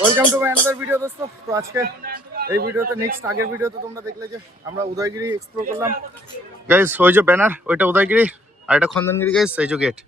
Welcome to my another video দোস্ত। তো আজকে এই ভিডিওতে নেক্সট আগের ভিডিওতে তোমরা দেখলে যে আমরা উদয়গিরি এক্সপ্লোর করলাম। গাইস ওই যে ব্যানার ওইটা উদয়গিরি আর এটা খন্দনগিরি গাইস এই যে গেট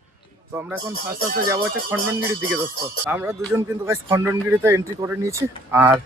তো আমরা এখন আস্তে আস্তে যাব হচ্ছে খন্ডনগিরির দিকে, দোস্ত। আমরা দুজন কিন্তু গাইস খন্ডনগিরিতে এন্ট্রি করে নিয়েছি। আর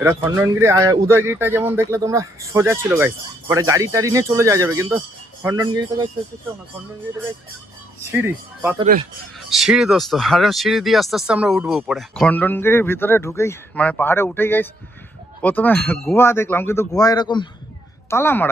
এটা খন্ডনগিরি আর উদয়গিরিটা যেমন দেখলে তোমরা সোজা ছিল গাইস পরে গাড়ি টাড়ি নিয়ে চলে যাওয়া যাবে, কিন্তু না সিঁড়ি, পাথরের সিঁড়ি আর সিঁড়ি দিয়ে আস্তে আস্তে আমরা উঠবো উপরে। ভিতরে ঢুকেই মানে পাহাড়ে উঠেই প্রথমে গুহা দেখলাম, কিন্তু এরকম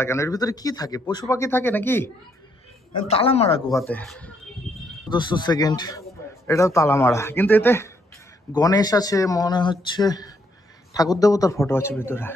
কেন? এর ভিতরে থাকে? পশু পাখি থাকে মারা গুহাতে। সেকেন্ড কিন্তু এতে গণেশ আছে, মনে হচ্ছে ঠাকুর দেবতার ফটো আছে ভিতরে।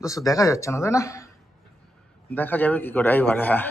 দোস্ত, দেখা যাচ্ছে না, তাই না? দেখা যাবে কি করে, এইবারে হ্যাঁ।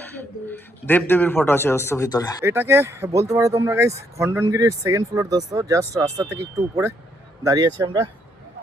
দেবদেবীর ফটো আছে দোস্ত ভিতরে। এটাকে বলতে পারো তোমরা গাইস খণ্ডনগিরির সেকেন্ড ফ্লোর দোস্ত জাস্ট রাস্তা থেকে একটু উপরে দাঁড়িয়ে আছি আমরা।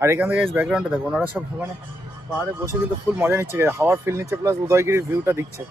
আর এখান থেকে গাইস ব্যাকগ্রাউন্ডে দেখো, ওনারা সব মানে পাহাড়ে বসে কিন্তু ফুল মজা নিচ্ছে। হাওয়ার ফিল নিচ্ছে প্লাস উদয়গিরির ভিউটা দিচ্ছে।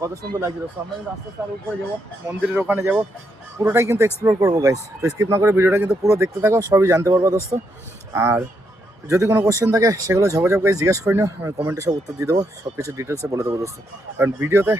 কত সুন্দর লাগছে দোস্ত, আমরা কিন্তু আস্তে আস্তে উপরে যাব, মন্দিরের ওখানে যাব, পুরোটাই কিন্তু এক্সপ্লোর করব গাইস তো স্কিপ না করে ভিডিওটা কিন্তু পুরো দেখতে থাকো, সবই জানতে পারব দোস্ত। আর যদি কোনো কোশ্চেন থাকে, সেগুলো ঝপাঝপ করে জিজ্ঞেস করে নিও, আমি কমেন্টে সব উত্তর দিয়ে দেবো সব কিছু ডিটেলসে বলে দেবো দোস্ত। কারণ ভিডিওতে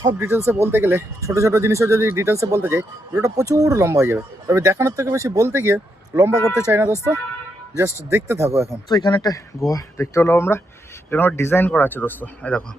সব ডিটেলসে বলতে গেলে, ছোটো ছোটো জিনিসও যদি ডিটেলসে বলতে চাই ভিডিওটা প্রচুর লম্বা হয়ে যাবে। তবে দেখানোর থেকে বেশি বলতে গিয়ে, লম্বা করতে চাই না দোস্ত জাস্ট দেখতে থাকো এখন। তো এখানে একটা গোয়া দেখতে হলো আমরা, এখানে ডিজাইন করা আছে দোস্ত, এই দেখো,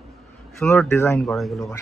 সুন্দর ডিজাইন করা এগুলো আবার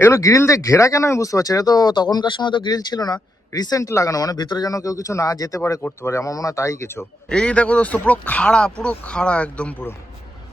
এগুলো গ্রিল দিয়ে ঘেরা কেন আমি বুঝতে পারছি। এটা তো তখনকার সময় তো গ্রিল ছিল না। রিসেন্ট লাগানো মানে ভিতরে যেন কেউ কিছু না যেতে পারে, করতে পারে, আমার মনে হয় তাই কিছু। এই দেখো দোস্ত, পুরো খাড়া পুরো খাড়া একদম, পুরো।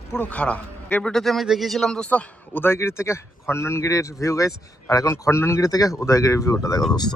পুরো খাড়া। এর ভিডিওতে আমি দেখিয়েছিলাম দোস্ত, উদয়গিরি থেকে খণ্ডনগিরির ভিউ গাইস আর এখন খণ্ডনগিরি থেকে উদয়গিরির ভিউটা দেখো দোস্ত।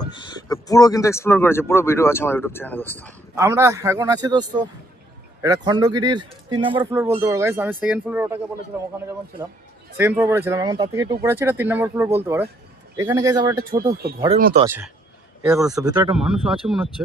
পুরো কিন্তু এক্সপ্লোর করেছে, পুরো ভিডিও আছে আমার ইউটিউব চ্যানেলে দোস্ত। আমরা এখন আছি দোস্ত, এটা খণ্ডগিরির তিন নম্বর ফ্লোর বলতে পারো গাইস আমি সেকেন্ড ফ্লোর ওটাকে বলেছিলাম, ওখানে যখন ছিলাম সেকেন্ড ফ্লোর বলেছিলাম এখন তার থেকে একটু উপরে আছে, এটা তিন নম্বর ফ্লোর বলতে পারো। এখানে গাইস আবার একটা ছোট ঘরের মতো আছে। দেখো দোস্ত ভিতরে একটা মানুষও আছে মনে হচ্ছে।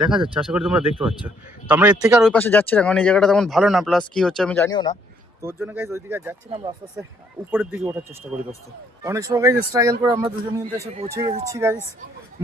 দেখা যাচ্ছে আশা করি তোমরা দেখতে পাচ্ছ। তো আমরা এর থেকে আর ওই পাশে যাচ্ছি না কারণ এই জায়গাটা তেমন ভালো না প্লাস কি হচ্ছে আমি জানিও না। তো ওর জন্য গাইজ ওই দিকে যাচ্ছি না আমরা আস্তে আস্তে উপরের দিকে ওঠার চেষ্টা করি দোস্ত। অনেক সময় গাইজ স্ট্রাগল করে আমরা দুজন কিন্তু এসে পৌঁছে গেছি গাইজ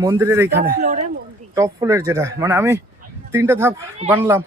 মন্দিরের এইখানে টপ ফ্লোরের যেটা মানে আমি তিনটা ধাপ বানলাম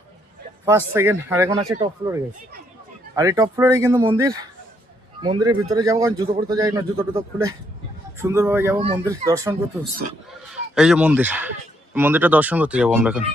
ফার্স্ট সেকেন্ড আর এখন আছে টপ ফ্লোরে গেছি আর এই টপ ফ্লোরেই কিন্তু মন্দির মন্দিরের ভিতরে যাব কারণ জুতো পড়তে যাই না জুতো টুতো খুলে সুন্দরভাবে যাব মন্দির দর্শন করতে এই যে মন্দির মন্দিরটা দর্শন করতে যাব আমরা এখন।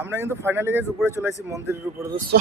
আমরা কিন্তু ফাইনালি গাইজ উপরে চলে আসি মন্দিরের উপরে দোস্ত।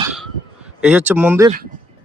এই হচ্ছে মন্দির।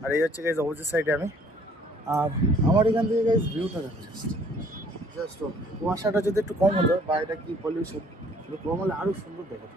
আর এই হচ্ছে গাইজ অপোজিট সাইডে আমি। আর আমার এখান থেকে গাইজ ভিউটা দেখা জাস্ট জাস্ট কুয়াশাটা যদি একটু কম হতো বাইরেটা কি পলিউশন একটু কম হলে আরও সুন্দর দেখাতো।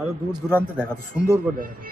আরও দূর দূরান্তে দেখাতো সুন্দর করে দেখাতো।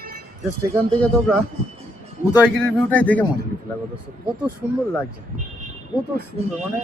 জাস্ট এখান থেকে তোমরা উদয়গিরির ভিউটাই দেখে মজা নিতে লাগো দোস্ত। কত সুন্দর লাগছে। কত সুন্দর মানে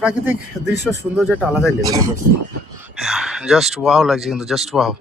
প্রাকৃতিক দৃশ্য সৌন্দর্য একটা আলাদাই লেভেল জাস্ট ওয়াও লাগছে কিন্তু জাস্ট ওয়াও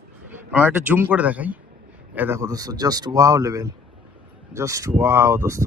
আমার একটা জুম করে দেখাই। এ দেখো দোস্ত just wow level just wow দোস্ত।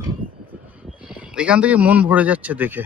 এখান থেকে মন ভরে যাচ্ছে দেখে।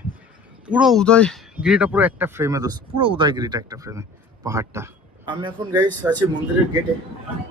পুরো উদয়গিরিটা পুরো একটা ফ্রেমে দোস্ত পুরো উদয়গিরিটা একটা ফ্রেমে পাহাড়টা। আমি এখন গাইস আছি মন্দিরের গেটে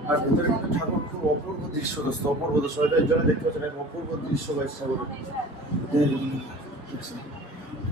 আর ভিতরে কিন্তু ঠাকুর খুব অপূর্ব দৃশ্য দোস্ত অপূর্ব দোস্ত। হয়তো এর জন্য দেখতে পাচ্ছেন অপূর্ব দৃশ্য গাইস ঠাকুরের।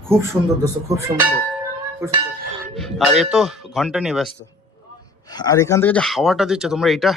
খুব সুন্দর দোস্ত খুব সুন্দর। খুব সুন্দর। আর এ তো ঘণ্টা নিয়ে ব্যস্ত। আর এখান থেকে যে হাওয়াটা দিচ্ছে তোমরা এটা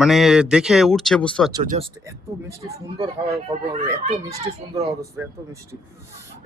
মানে দেখে উঠছে বুঝতে পারছ? জাস্ট এত মিষ্টি সুন্দর হাওয়া কল্পনা করো এত মিষ্টি সুন্দর হাওয়া দোস্ত এত মিষ্টি।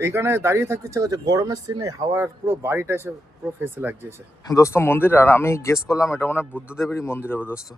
এইখানে দাঁড়িয়ে থাকতে ইচ্ছা করছে গরমের সিনে হাওয়ার পুরো বাড়িটা এসে পুরো ফেসে লাগছে। এসে দোস্ত মন্দির আর আমি গেস করলাম এটা মনে হয় বুদ্ধদেবেরই মন্দির হবে দোস্ত।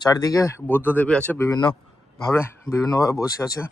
চারিদিকে বুদ্ধদেবী আছে বিভিন্ন ভাবে বিভিন্নভাবে বসে আছে।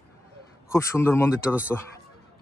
খুব সুন্দর মন্দিরটা দোস্ত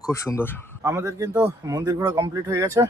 খুব সুন্দর। আমাদের কিন্তু মন্দির ঘোরা কমপ্লিট হয়ে গেছে।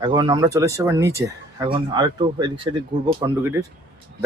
এখন আমরা চলে এসেছি আবার নিচে। এখন আরেকটু এদিক সেদিক ঘুরবো, খণ্ডগিরির।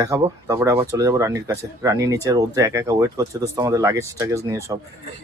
দেখাবো, তারপরে আবার চলে যাব রানীর কাছে। রানী নিচে রোদ্রে একা একা ওয়েট করছে, দোস্ত, আমাদের লাগেজ টাগেজ নিয়ে সব।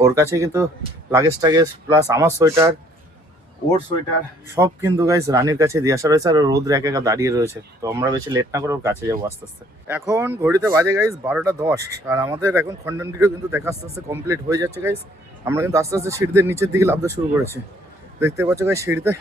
ওর কাছে কিন্তু লাগেজ টাগেজ প্লাস আমার সোয়েটার ওর সোয়েটার সব কিন্তু গাইস রানীর কাছে দিয়ে আসা রয়েছে আর রোদ্রে একা একা দাঁড়িয়ে রয়েছে। তো আমরা বেশি লেট না করে ওর কাছে যাব আস্তে আস্তে। এখন ঘড়িতে বাজে গাইস বারোটা দশ। আর আমাদের এখন খণ্ডনগিরিও কিন্তু দেখা আস্তে আস্তে কমপ্লিট হয়ে যাচ্ছে গাইস আমরা কিন্তু আস্তে আস্তে সিঁড়িদের নিচের দিকে লাভতে শুরু করেছি। দেখতে পাচ্ছ গাইস সিঁড়িতে?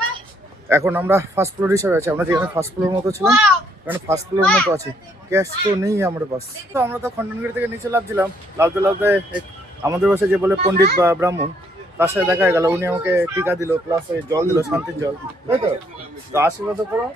এখন আমরা ফার্স্ট ফ্লোর হিসাবে আছি। আমরা যেখানে ফার্স্ট ফ্লোর মতো ছিলাম কারণ ফার্স্ট ফ্লোর মতো আছে। ক্যাশ তো নেই আমাদের পাস। তো আমরা তো খণ্ডনগিরি থেকে নিচে লাভছিলাম লাভতে লাভতে আমাদের বাসায় যে বলে পণ্ডিত বা ব্রাহ্মণ, তার সাথে দেখা গেল। উনি আমাকে টিকা দিল প্লাস ওই জল দিল, শান্তির জল। তাই তো? তো আশীর্বাদ করো।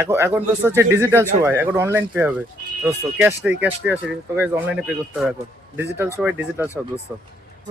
এখন এখন দোস্ত হচ্ছে ডিজিটাল সবাই। এখন অনলাইন পে হবে। দোস্ত ক্যাশ নেই ক্যাশ নেই আসে তো অনলাইনে পে করতে হবে এখন। ডিজিটাল সবাই ডিজিটাল সব, দোস্ত।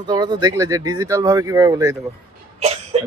তোমরা তো দেখলে যে ডিজিটাল ভাবে কীভাবে বলে দেবো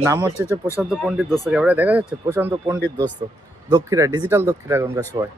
নাম হচ্ছে হচ্ছে প্রশান্ত পণ্ডিত দোস্ত ক্যামেরা দেখা যাচ্ছে প্রশান্ত পণ্ডিত দোস্ত, দক্ষিণা ডিজিটাল দক্ষিণা এখনকার সময়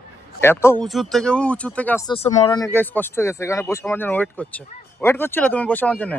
এত উঁচুর থেকে ও উঁচু থেকে আস্তে আস্তে মহারানির গাইজ কষ্ট হয়ে গেছে, এখানে বসে আমার জন্য ওয়েট করছে। ওয়েট করছিলে, তুমি বসে আমার জন্য।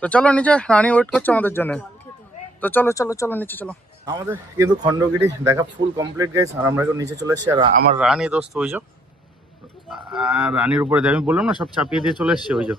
তো চলো নিচে রানী ওয়েট করছে আমাদের জন্য। তো চলো চলো চলো, নিচে চলো। আমাদের কিন্তু খণ্ডগিরি দেখা ফুল কমপ্লিট গাইস আর আমরা এখন নিচে চলে এসেছি, আর আমার রানী দোস্ত ওই যে, আর রানীর উপরে আমি বললাম না, সব চাপিয়ে দিয়ে চলে এসেছি ওই যে।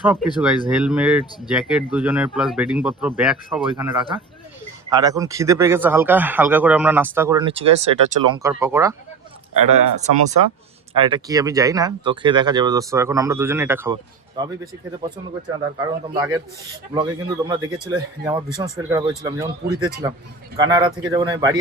সব কিছু গাইজ হেলমেট জ্যাকেট দুজনের প্লাস বেডিং পত্র ব্যাগ সব ওইখানে রাখা। আর এখন খিদে পেয়ে গেছে হালকা হালকা করে আমরা নাস্তা করে নিচ্ছি গাইজ এটা হচ্ছে লঙ্কার পকোড়া এটা সামোসা। আর এটা কি আমি যাই না, তো খেয়ে দেখা যাবে দোস্ত। এখন আমরা দুজনে এটা খাব। তো আমি বেশি খেতে পছন্দ করছি না, তার কারণ তোমরা আগের ব্লগে কিন্তু তোমরা দেখেছিলে যে আমার ভীষণ শরীর খারাপ হয়েছিলাম যেমন পুরীতে ছিলাম, কানাডা থেকে যখন আমি বাড়ি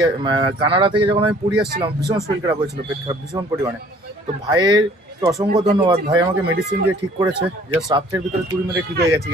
কানাডা থেকে যখন আমি পুরী আসছিলাম, ভীষণ শরীর খারাপ হয়েছিল, পেট খারাপ, ভীষণ পরিমাণে। তো ভাইয়ের তো অসংখ্য ধন্যবাদ। ভাই আমাকে মেডিসিন দিয়ে ঠিক করেছে জাস্ট রাত্রের ভিতরে চুরি মেরে ঠিক হয়ে গেছি।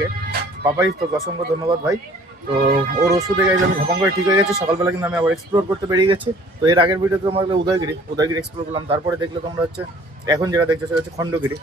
পাপাই তোকে অসংখ্য ধন্যবাদ ভাই। তো ওর ওষুধে গেছে আমি ঝপাং করে ঠিক হয়ে গেছে। সকালবেলা কিন্তু আমি আবার এক্সপ্লোর করতে বেরিয়ে গেছি। তো এর আগের ভিডিওতে তোমরা উদয়গিরি। উদয়গিরি এক্সপ্লোর করলাম। তারপরে দেখলে তোমরা হচ্ছে, এখন যেটা দেখছ সেটা হচ্ছে খণ্ডগিরি।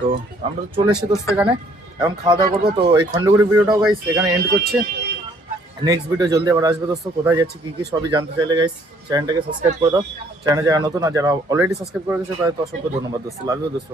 তো আমরা তো চলে এসেছি দোস্ত এখানে। এখন খাওয়া দাওয়া করব। তো এই খণ্ডগিরি ভিডিওটাও গাইস এখানে এন্ড করছে। নেক্সট ভিডিও জলদি আবার আসবে দোস্ত। কোথায় যাচ্ছি, কী কী, সবই জানতে চাইলে গাইস চ্যানেলটাকে সাবস্ক্রাইব করে দাও। চ্যানেল যারা নতুন আর যারা অলরেডি সাবস্ক্রাইব করে গেছে তাদের তো অসংখ্য ধন্যবাদ দোস্ত। লাগবে দোস্ত।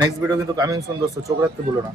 নেক্সট ভিডিও কিন্তু কামিং সুন দোস্ত। চোখ রাখতে ভুলো না।